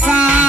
sun.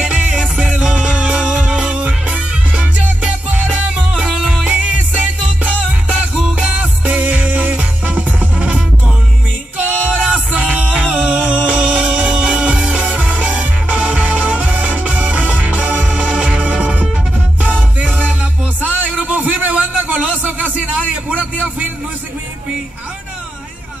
casi nadie, pura tía Phil Music VIP. ¡Vámonos! Ahí va.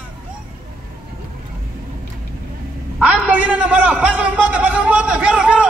¡Ando, vienen los varos! ¡Pásame un bote, pásame un bote! ¡Fierro, fierro!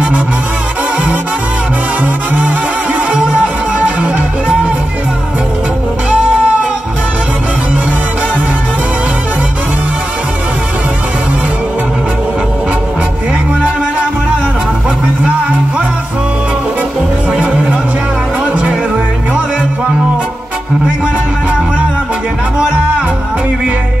mi bien.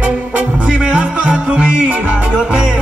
Si me das toda tu vida, yo te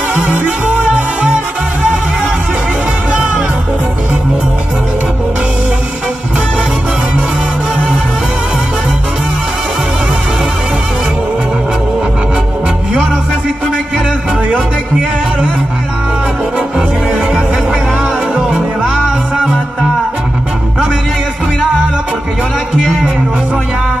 quiero soñar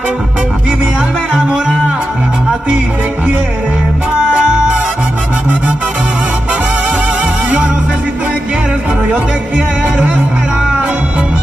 y mi alma enamorada a ti te quiere más. Yo no sé si tú me quieres, pero yo te quiero esperar.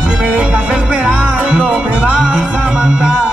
Si me dejas esperando, me vas a matar.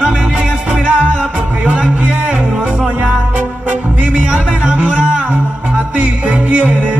No me niegues tu mirada porque yo la quiero soñar y mi alma enamorada a ti te quiere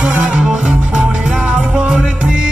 corazón morirá por ti.